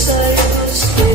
sails.